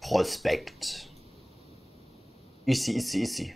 Prospect. Easy, easy, easy.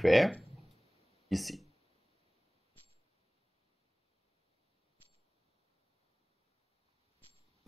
Where? Easy.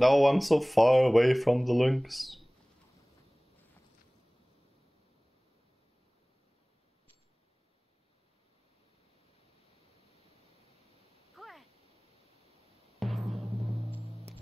Now I'm so far away from the lynx.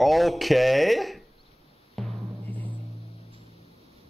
Okay.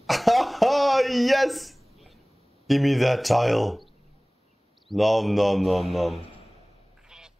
yes! Give me that tile. Nom nom nom nom.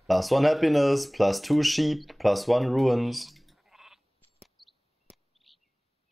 Plus one happiness, plus two sheep, plus one ruins.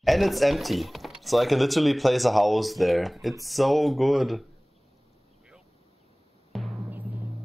And it's empty. So I can literally place a house there. It's so good.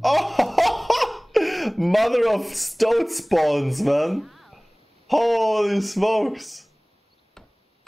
Oh! Mother of stone spawns, man. Holy smokes.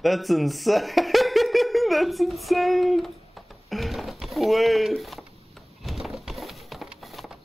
That's insane. That's insane. Wait.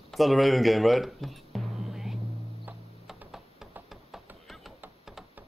It's not a Raven game, right?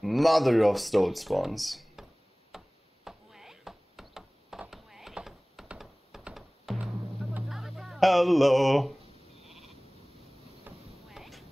Mother of stone spawns. Hello.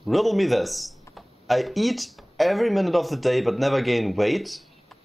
Riddle me this. I eat every minute of the day but never gain weight.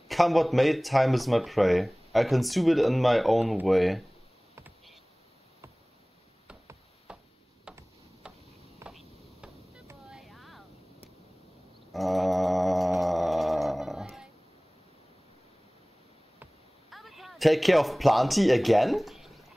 Come what may, time is my prey. I consume it in my own way. Uh, take care of Planty again?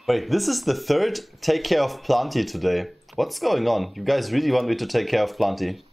Wait, this is the third take care of Planty today. What's going on? You guys really want me to take care of Planty?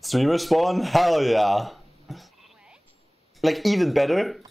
Streamer spawn? Hell yeah. Like even better,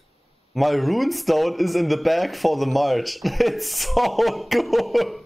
my runestone is in the bag for the march. It's so good.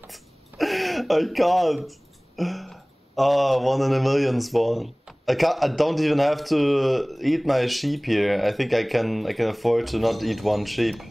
I can't. Oh, one in a million spawn. I can't. I don't even have to eat my sheep here. I think I can. I can afford to not eat one sheep.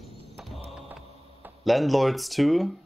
Landlords too.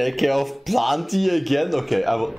Take care of Planty again? Okay, I will...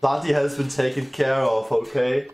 Planty has been taken care of, okay?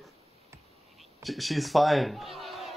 She, she's fine.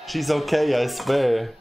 She's okay, I swear.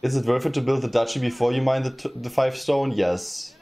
Is it worth it to build the duchy before you mine the, the 5 stone? Yes.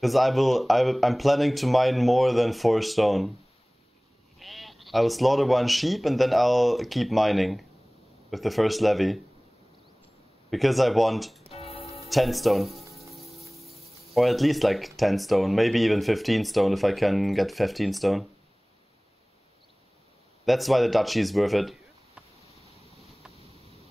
Because I will, I will, I'm planning to mine more than 4 stone. I will slaughter one sheep and then I'll keep mining with the first levy. Because I want 10 stone. Or at least like 10 stone, maybe even 15 stone if I can get 15 stone. That's why the duchy is worth it.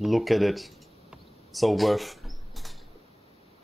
Look at it. So worth.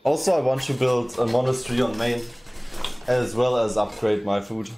Also I want to build a monastery on main as well as upgrade my food.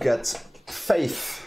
Get faith.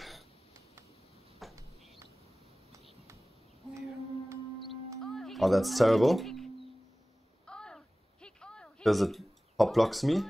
Oh, that's terrible. Does it pop blocks me.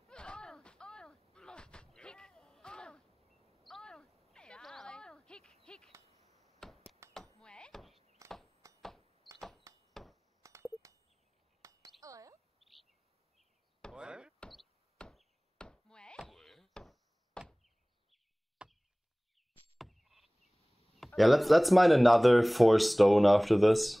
Yeah, let's let's mine another four stone after this.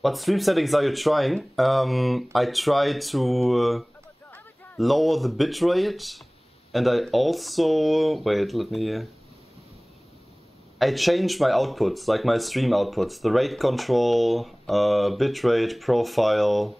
What stream settings are you trying? Um, I try to lower the bitrate and I also wait let me I change my outputs like my stream outputs the rate control uh, bitrate profile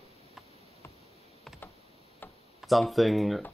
something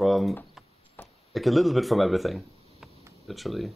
from like a little bit from everything literally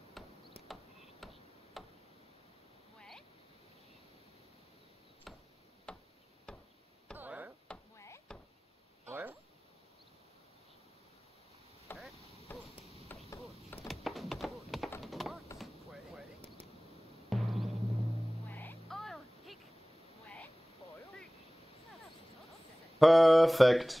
Perfect.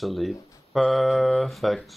Actually, perfect.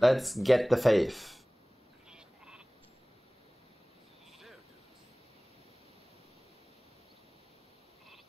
Let's get the faith.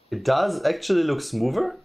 It does actually look smoother.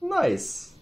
Nice.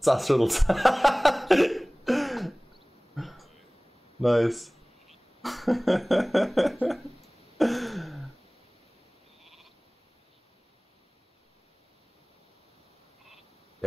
Sassriddles. nice.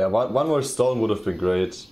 yeah, one, one more stone would have been great.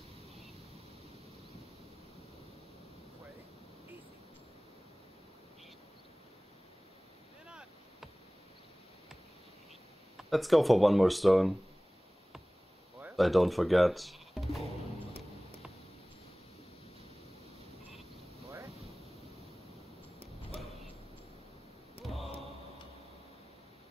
Let's go for one more stone. I don't forget.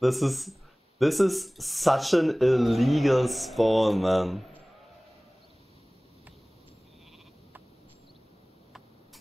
This is this is such an illegal spawn, man.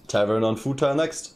Tavern on Futa next.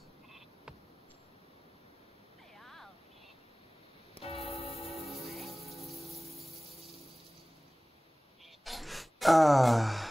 Ah.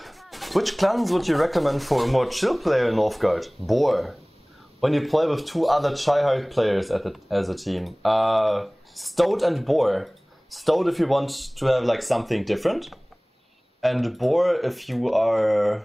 Which clans would you recommend for a more chill player in Northgard? Boar. When you play with two other tryhard players at the, as a team. Uh, Stoat and Boar. Stoat if you want to have like something different. And Boar if you are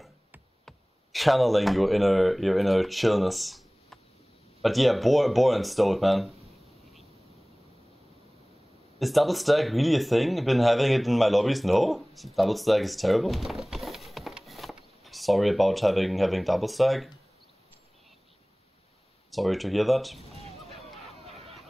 channeling your inner your inner chillness. But yeah, Boar, Boar and Stoat, man. Is double stack really a thing? Been having it in my lobbies? No. Double stack is terrible. Sorry about having having double stack. Sorry to hear that.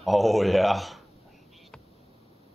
Oh yeah.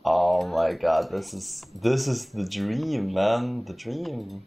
Oh my god, this is this is the dream, man. The dream.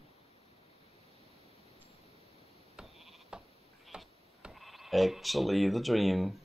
Actually, the dream.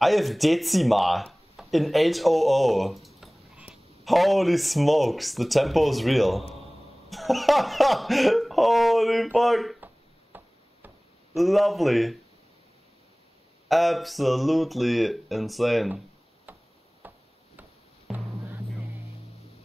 I have Decima in 800. Holy smokes, the tempo is real. Holy fuck. Lovely. Absolutely insane.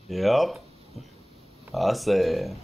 Yep. I say.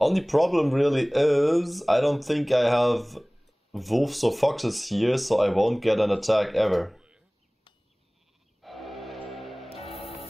Only problem really is I don't think I have wolves or foxes here, so I won't get an attack ever.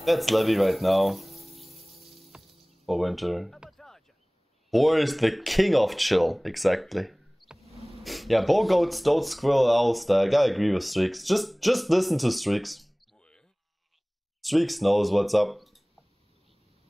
That's Levy right now. For winter. Boar is the king of chill, exactly. Yeah, boar, goat, stoat, squirrel, owl stag. I agree with Streaks. Just just listen to Streaks. Streaks knows what's up.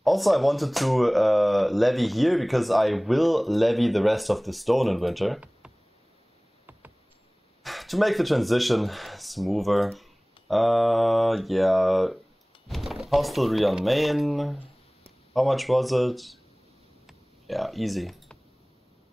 Also, I wanted to uh, levy here because I will levy the rest of the stone in winter. To make the transition smoother. Uh, yeah. Hostelry on main. How much was it? Yeah, easy.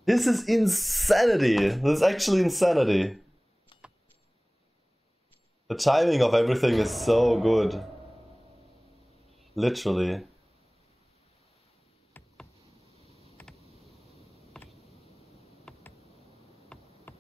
This is insanity. This is actually insanity. The timing of everything is so good. Literally.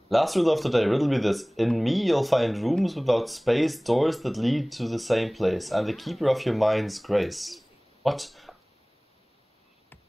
Last riddle of the day, riddle me this. In me you'll find rooms without space, doors that lead to the same place. I'm the keeper of your mind's grace. What?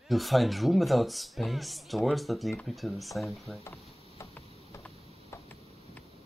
You'll find room without space, doors that lead me to the same place.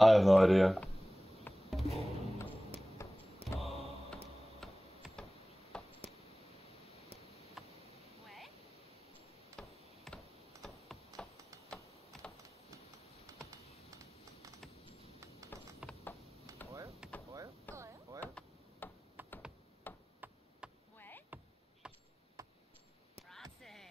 I have no idea.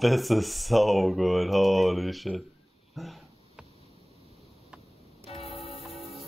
This is so good. Holy shit.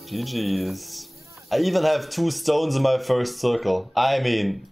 GG's. I even have two stones in my first circle. I mean...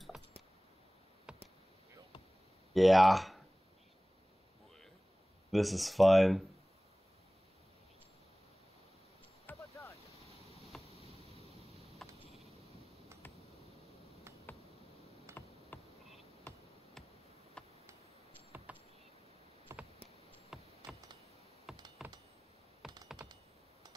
Yeah. This is fine.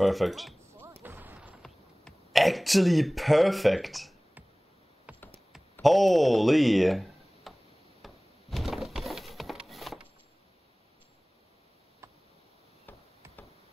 Perfect. Actually perfect. Holy.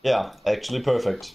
Yeah, actually perfect.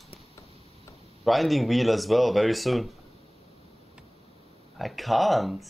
Grinding wheel as well, very soon. I can't.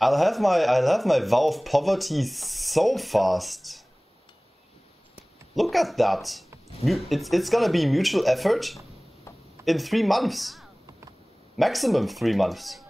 I'll have my I'll have my vow of poverty so fast. Look at that. It's, it's gonna be mutual effort in three months. Maximum three months.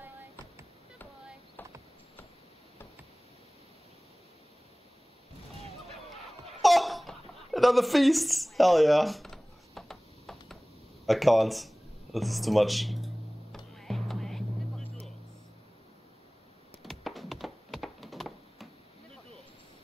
Oh! Another feast! Hell yeah. I can't. This is too much.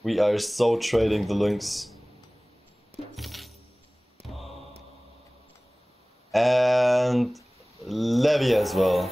We are so trading the lynx. As well.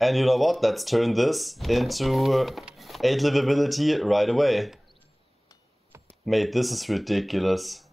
And you know what? Let's turn this into uh, 8 livability right away. Mate, this is ridiculous.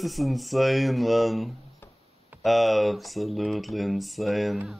This is insane, man. Absolutely insane.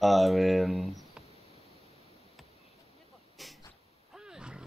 I mean...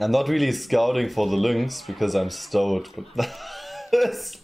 I'm not really scouting for the lynx because I'm stoked, but this,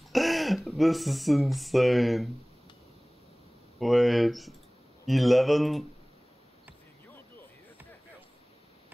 this is insane. Wait, 11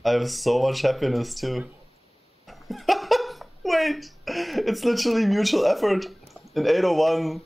I have so much happiness too. Wait, it's literally mutual effort in 801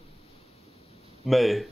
May.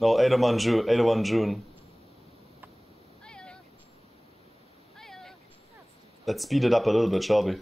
No, 801 June. 801 June. Let's speed it up a little bit, shall we?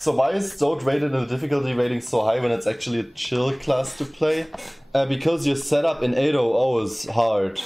So why is Stoat rated in the difficulty rating so high when it's actually a chill class to play? Uh, because your setup in 800 is hard.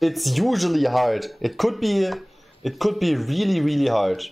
It's usually hard. It could be, it could be really, really hard.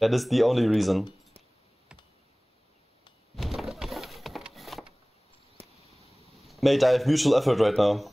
That is the only reason. Mate, I have mutual effort right now.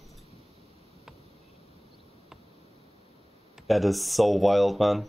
That is so wild, man.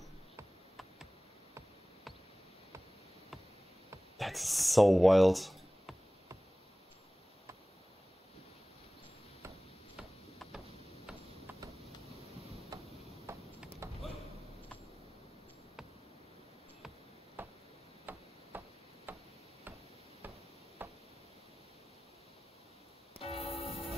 That's so wild.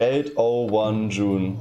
801 June.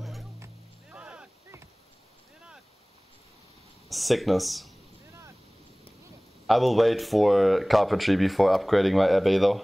Sickness. I will wait for carpentry before upgrading my abbey though.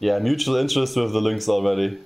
Yeah, mutual interest with the lynx already.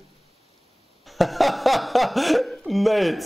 Mate!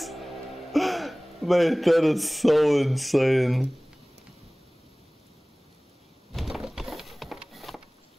Mate, that is so insane.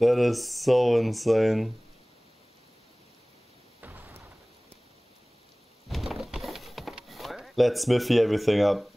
That is so insane. Let's smithy everything up.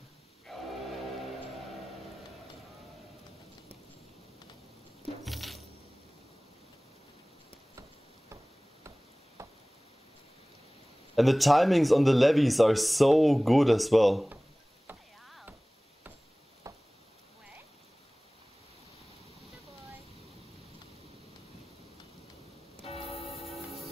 And the timings on the levies are so good as well.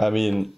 I mean,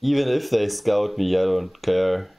even if they scout me, I don't care.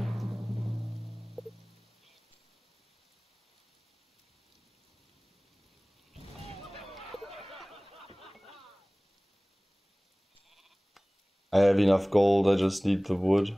I have enough gold, I just need the wood.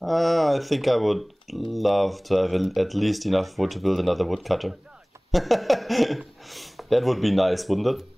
Uh, I think I would love to have at least enough wood to build another woodcutter. that would be nice, wouldn't it?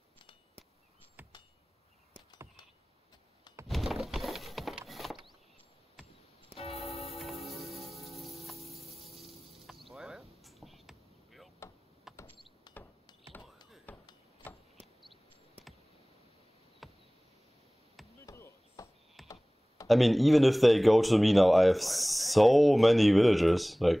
I mean, even if they go to me now, I have so many villagers. Like,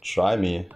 try me.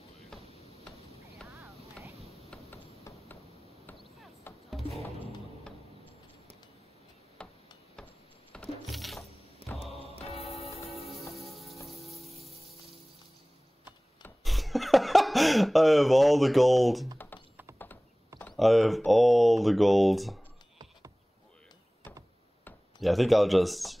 Yeah, I think I'll just...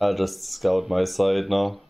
I'll just scout my side now.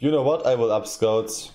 You know what? I will up scouts.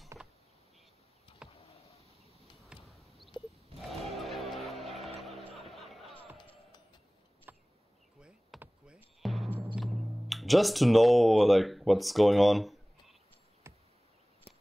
Just to know like what's going on.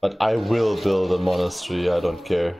But I will build a monastery, I don't care.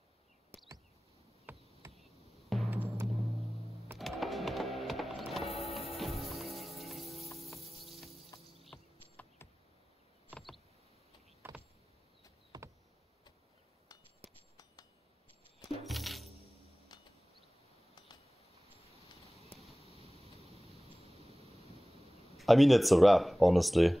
I mean, it's a wrap, honestly.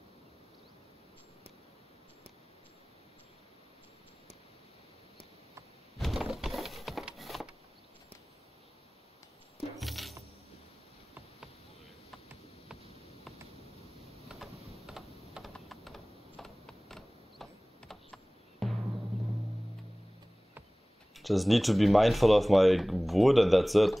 Just need to be mindful of my wood and that's it.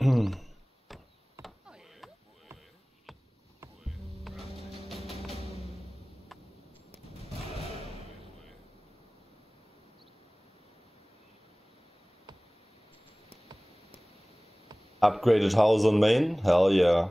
Upgraded house on main? Hell yeah.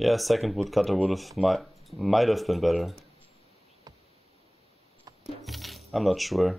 Yeah, second woodcutter would have might might have been better. I'm not sure.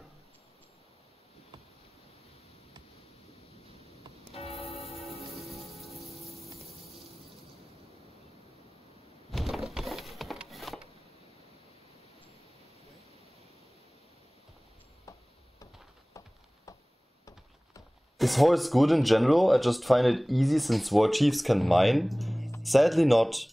Is horse good in general? I just find it easy since war chiefs can mine. Sadly not.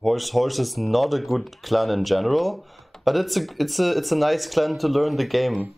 Horse Horse is not a good clan in general, but it's a it's a it's a nice clan to learn the game.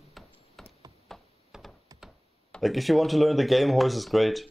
Like if you want to learn the game, Horse is great.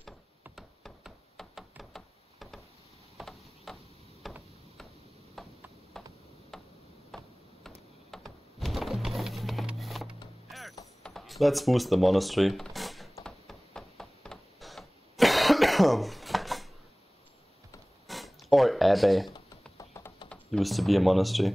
Let's boost the monastery. or abbey. Used to be a monastery.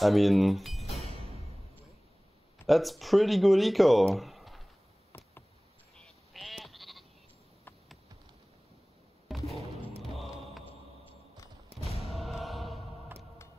I mean, that's pretty good eco.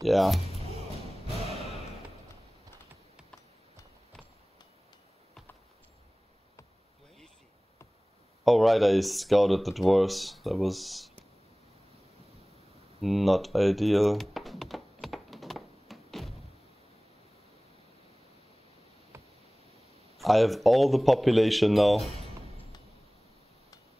Yeah. Oh right, I scouted the dwarves. That was not ideal. I have all the population now.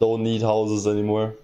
Don't need houses anymore.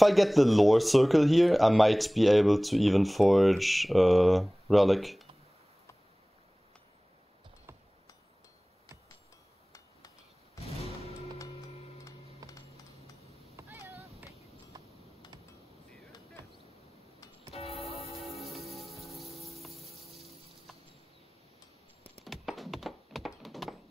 If I get the lore circle here, I might be able to even forge uh, relic.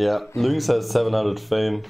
Yeah, Lynx has 700 fame.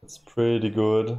That's pretty good.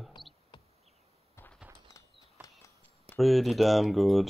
Pretty damn good.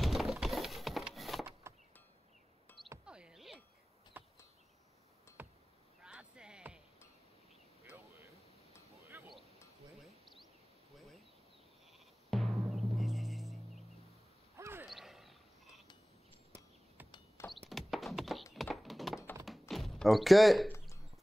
Okay,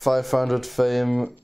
500 fame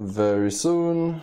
very soon.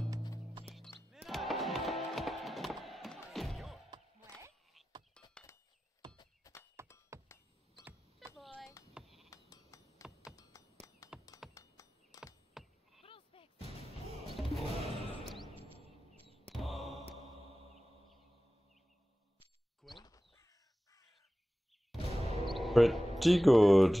Pretty good.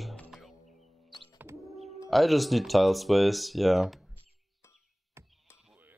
I just need tile space, yeah.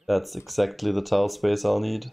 That's exactly the tile space I'll need.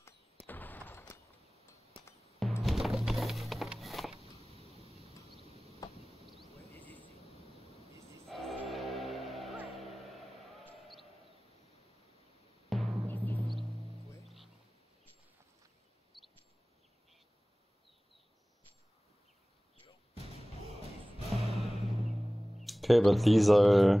Okay, but these are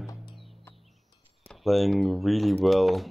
playing really well.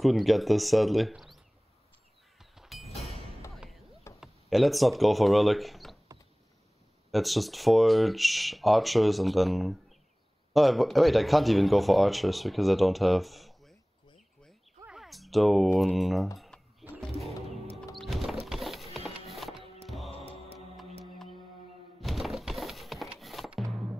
Couldn't get this sadly. Yeah, let's not go for relic. Let's just forge archers and then... Oh, wait, I can't even go for archers because I don't have stone.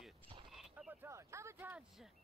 Abattage. Abattage.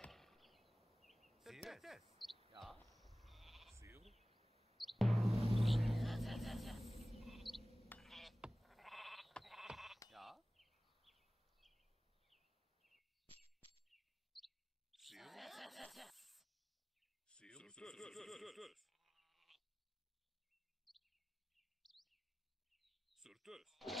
Sırtız.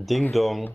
Ding Dong.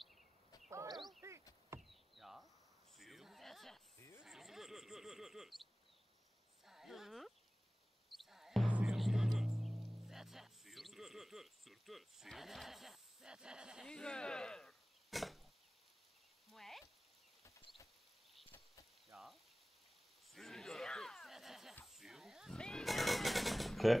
Okay.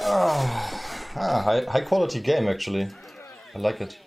Ah, ah, high, high quality game actually. I like it.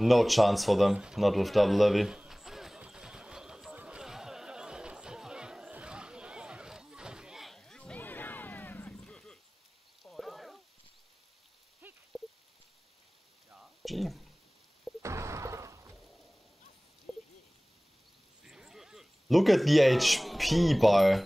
No chance for them, not with double levy. Look at the HP bar.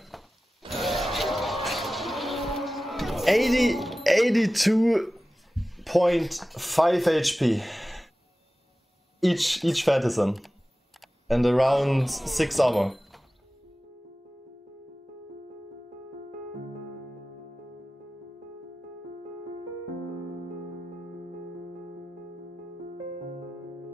80, 82.5 HP. Each, each Fantasy. And around 6 armor.